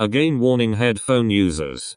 Again warning headphone users.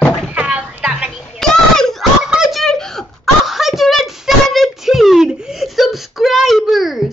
have that many views. Guys, a hundred, a hundred and seventeen subscribers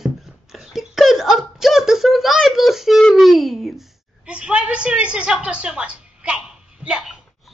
because of just the survival series. The Survivor series has helped us so much. Okay, look.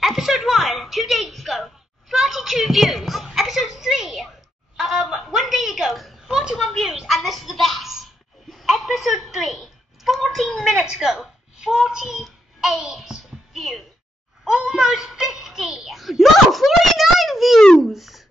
Episode 1, two days ago, 32 views. Episode 3, um, one day ago, 41 views, and this is the best. Episode 3, 14 minutes ago, 48 views. Almost 50. No, forty-nine views.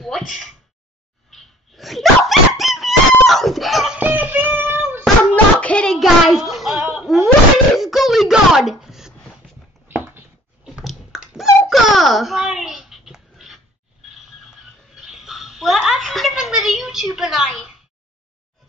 What? No, fifty views. 50 views! I'm not kidding, guys. Uh, What is on? Luca! right. We're actually living with a YouTuber life.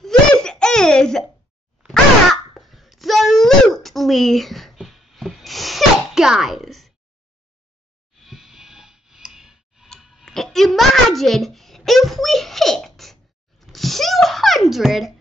This is absolutely sick, guys. Imagine if we hit 200, no,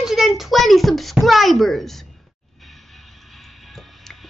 120 subscribers.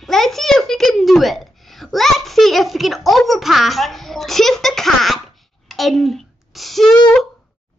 Let's see if we can do it. Let's see if we can overpass Tiff the Cat in two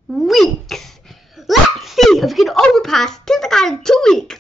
weeks. Let's see if we can overpass Tiff the Cat in two weeks.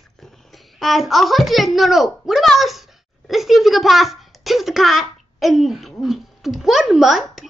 As 100, no, no. What about us? Let's see if we can pass Tiff the Cat in one month.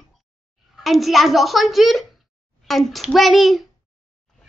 And she has 120,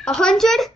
100,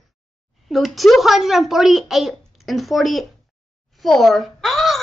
no, two hundred and forty-eight and forty-four.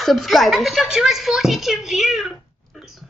Subscribers. Episode 2 has 42 views.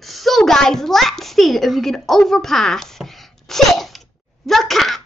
So guys, let's see if we can overpass Tiff the cat.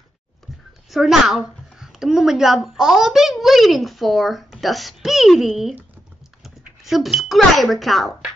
So now, the moment you have all been waiting for, the speedy subscriber count.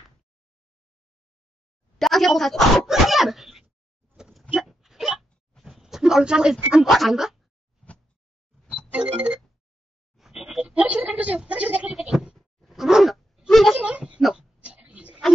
Down here almost has oh! Yeah. Our channel is um, I'm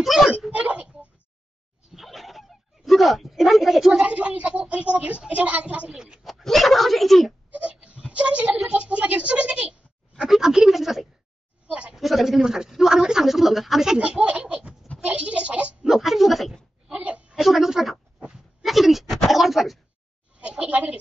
three Luca, imagine if I get 200. Please, I want 118. I'm, kidding- with this website. This was giving me one. No, I'm let this time. This is longer. I'm you this. No, I sent you a website. It's so I know subscribe now. Let's see if we reach like, a lot of subscribers. You can win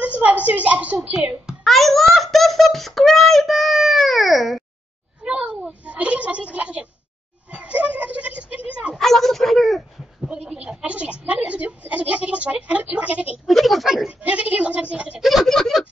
the Survivor 2. I lost a subscriber! No! I lost a subscriber! Wait, 54 subscribers? 51, 51, 51. Let's look at the videos.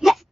Yes.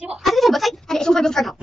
I sent a website and it shows my subscribe count.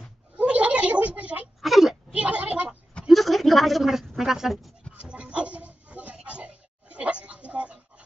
I sent you it. You just click and go back and just open Minecraft 7.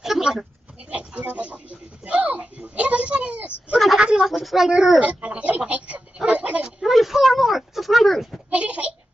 Look, look, look. I actually lost one subscriber. I need four more subscribers.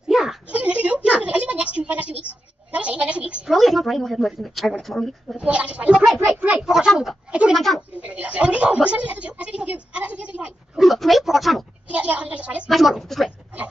Yeah. Probably I cannot write. We'll have I write it tomorrow. maybe. Well, pray, pray, pray for our channel. It's only my channel. Luca, pray for our channel. By tomorrow. Just pray. I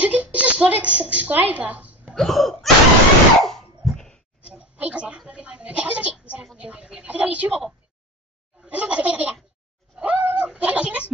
think it's just got a subscriber.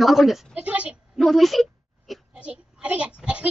No, I'm recording this. No one will see. Let's see. I forget. Let's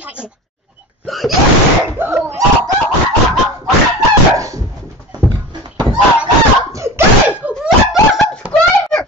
Guys, one more subscriber!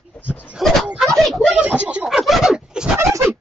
I'm not kidding. One more subscriber. It's not the next one.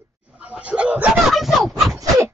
Luca, I'm so excited.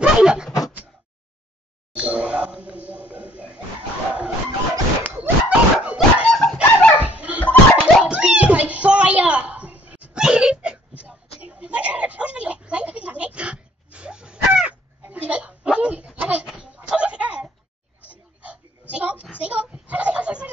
Right. Fire! Please.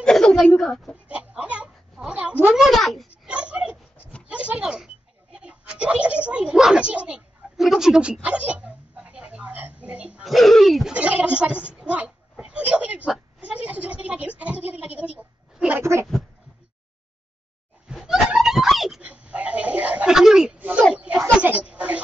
This so funny, Luca. One more, guys. Wait, don't cheat, don't cheat. Please. Why? What? Wait! I'm hearing so excited. What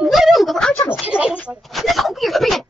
do we go for our channel? This is so weird. Bring it.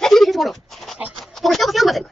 Let's do we hit tomorrow. Okay. But we're still still with it.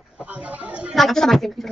No, I'm just on my thing. What's this guy? Oh, I'm just scared. Yeah, let me move. Uh, let's make the play that, play that, play that. We hit Guys,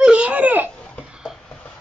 we hit it!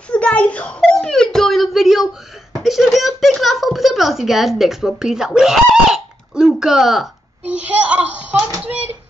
So guys, hope you enjoyed the video. This should be a big laugh. Hope it's a blessing, guys. Next one, peace out. We hit it! Luca! We hit a hundred